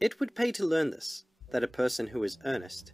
It would pay to learn this, that a person who is earnest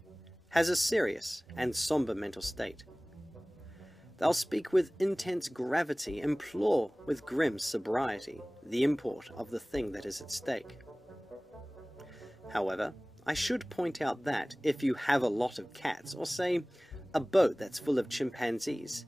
has a serious and somber mental state. They'll speak with intense gravity, implore with grim sobriety the import of the thing that is at stake. However, I should point out that if you have a lot of cats, or say, a boat that's full of chimpanzees,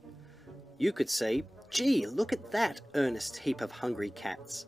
you could say, gee, look at that earnest heap of hungry cats.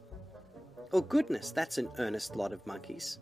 Or goodness, that's an earnest lot of monkeys.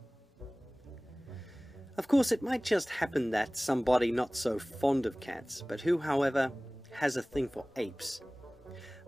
Of course, it might just happen that somebody not so fond of cats, but who, however, has a thing for apes,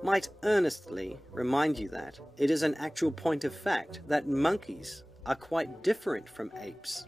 might earnestly remind you that it is an actual point of fact that monkeys are quite different from apes.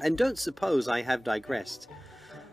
And don't suppose I have digressed.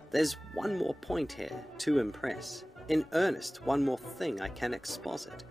There's one more point here to impress. In earnest, one more thing I can exposit.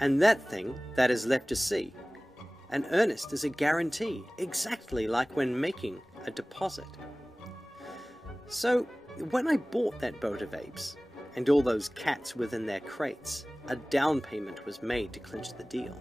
And that thing that is left to see an earnest is a guarantee, exactly like when making a deposit. So, when I bought that boat of apes, and all those cats within their crates, a down payment was made to clinch the deal.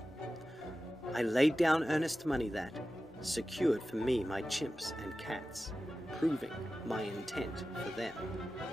I laid down earnest money that secured for me my chimps and cats, proving my intent for them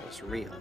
was real.